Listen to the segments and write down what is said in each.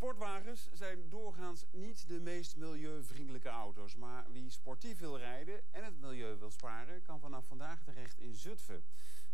Sportwagens zijn doorgaans niet de meest milieuvriendelijke auto's. Maar wie sportief wil rijden en het milieu wil sparen... kan vanaf vandaag terecht in Zutphen.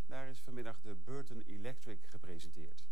Daar is vanmiddag de Burton Electric gepresenteerd.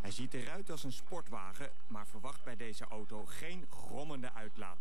Hij ziet eruit als een sportwagen, maar verwacht bij deze auto geen grommende uitlaat.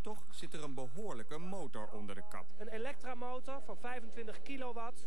Toch zit er een behoorlijke motor onder de kap. Een elektramotor van 25 kilowatt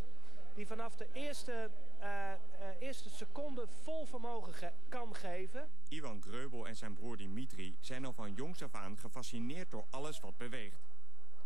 die vanaf de eerste, uh, uh, eerste seconde vol vermogen ge kan geven. Iwan Greubel en zijn broer Dimitri zijn al van jongs af aan gefascineerd door alles wat beweegt.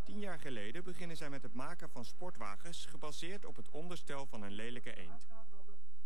Tien jaar geleden beginnen zij met het maken van sportwagens gebaseerd op het onderstel van een lelijke eend.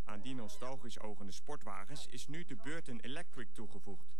Aan die nostalgisch ogende sportwagens is nu de Burton Electric toegevoegd.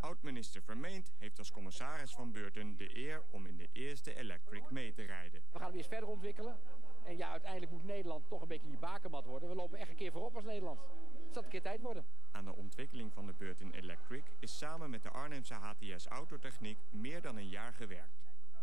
Oud-minister Vermeend heeft als commissaris van Burton de eer om in de eerste Electric mee te rijden. We gaan hem eerst verder ontwikkelen. En ja, uiteindelijk moet Nederland toch een beetje die bakermat worden. We lopen echt een keer voorop als Nederland. Het zal een keer tijd worden. Aan de ontwikkeling van de Burton Electric is samen met de Arnhemse HTS Autotechniek meer dan een jaar gewerkt.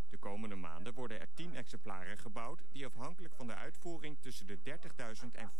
De komende maanden worden er 10 exemplaren gebouwd die afhankelijk van de uitvoering tussen de 30.000 en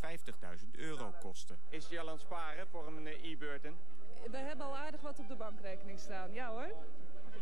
50.000 euro kosten. Is hij al aan het sparen voor een e-Burton? We hebben al aardig wat op de bankrekening staan, ja hoor.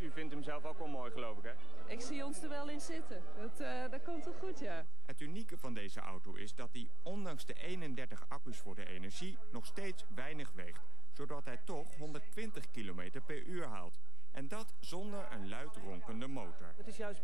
U vindt hem zelf ook wel mooi geloof ik hè? Ik zie ons er wel in zitten. Dat, uh, dat komt wel goed ja. Het unieke van deze auto is dat hij ondanks de 31 accu's voor de energie nog steeds weinig weegt. Zodat hij toch 120 km per uur haalt. En dat zonder een luid ronkende motor. Het is juist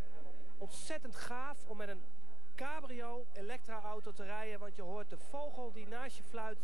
ontzettend gaaf om met een cabrio elektra-auto te rijden. Want je hoort de vogel die naast je fluit,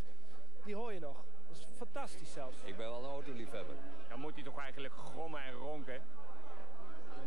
die hoor je nog. Dat is fantastisch zelfs. Ik ben wel een autoliefhebber. Dan moet hij toch eigenlijk grommen en ronken?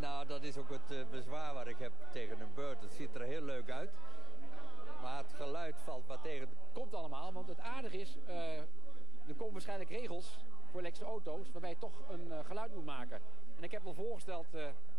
Nou, dat is ook het uh, bezwaar wat ik heb tegen een Bird. Het ziet er heel leuk uit. Maar het geluid valt wat tegen. Komt allemaal, want het aardige is... Uh, er komen waarschijnlijk regels voor elektrische auto's... waarbij je toch een uh, geluid moet maken. En ik heb wel voorgesteld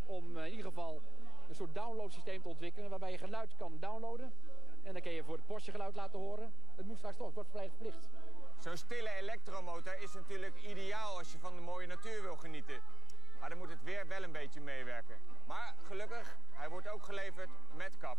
om in ieder geval een soort downloadsysteem te ontwikkelen... waarbij je geluid kan downloaden. En dan kun je voor het Porsche geluid laten horen. Het moet straks toch, het wordt verplicht. Zo'n stille elektromotor is natuurlijk ideaal als je van de mooie natuur wil genieten. Maar dan moet het weer wel een beetje meewerken. Maar gelukkig, hij wordt ook geleverd met kap.